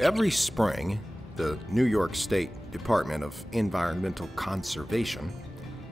Every spring, the New York State Department of Environmental Conservation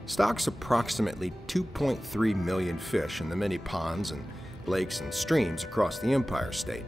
stocks approximately 2.3 million fish in the many ponds and lakes and streams across the Empire State.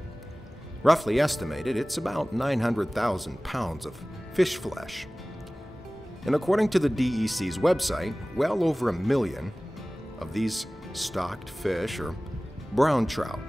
Roughly estimated, it's about 900,000 pounds of fish flesh. And according to the DEC's website, well over a million of these stocked fish are brown trout,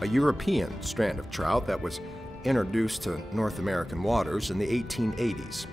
a European strand of trout that was introduced to North American waters in the 1880s.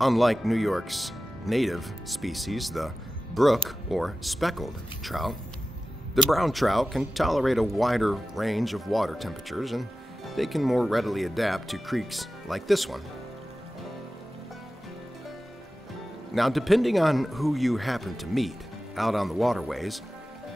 Unlike New York's native species, the brook or speckled trout, the brown trout can tolerate a wider range of water temperatures and they can more readily adapt to creeks like this one. Now, depending on who you happen to meet out on the waterways,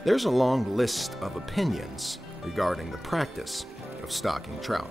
there's a long list of opinions regarding the practice of stocking trout.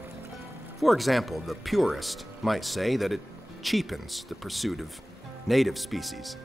For example, the purist might say that it cheapens the pursuit of native species,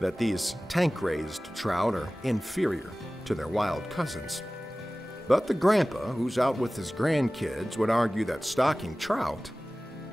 that these tank raised trout are inferior to their wild cousins. But the grandpa, who's out with his grandkids, would argue that stocking trout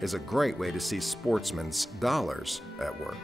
is a great way to see sportsmen's dollars at work.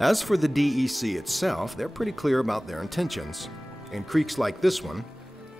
As for the DEC itself, they're pretty clear about their intentions. In creeks like this one,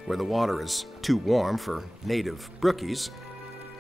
where the water is too warm for native brookies,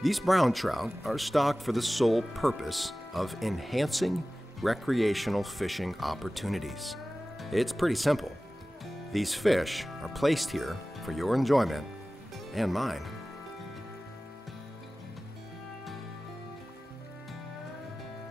these brown trout are stocked for the sole purpose of enhancing recreational fishing opportunities. It's pretty simple. These fish are placed here for your enjoyment and mine.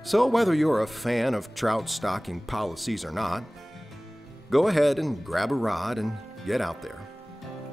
So, whether you're a fan of trout stocking policies or not, go ahead and grab a rod and get out there.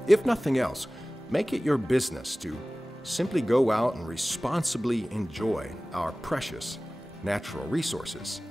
If nothing else, make it your business to simply go out and responsibly enjoy our precious natural resources.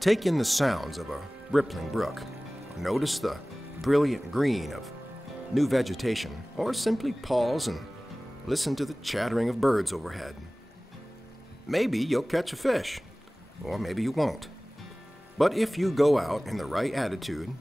Take in the sounds of a rippling brook, notice the brilliant green of new vegetation, or simply pause and listen to the chattering of birds overhead. Maybe you'll catch a fish, or maybe you won't. But if you go out in the right attitude,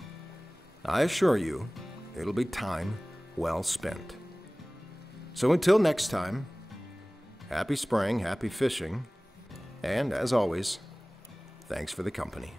I assure you it'll be time well spent. So until next time, happy spring, happy fishing, and as always, thanks for the company.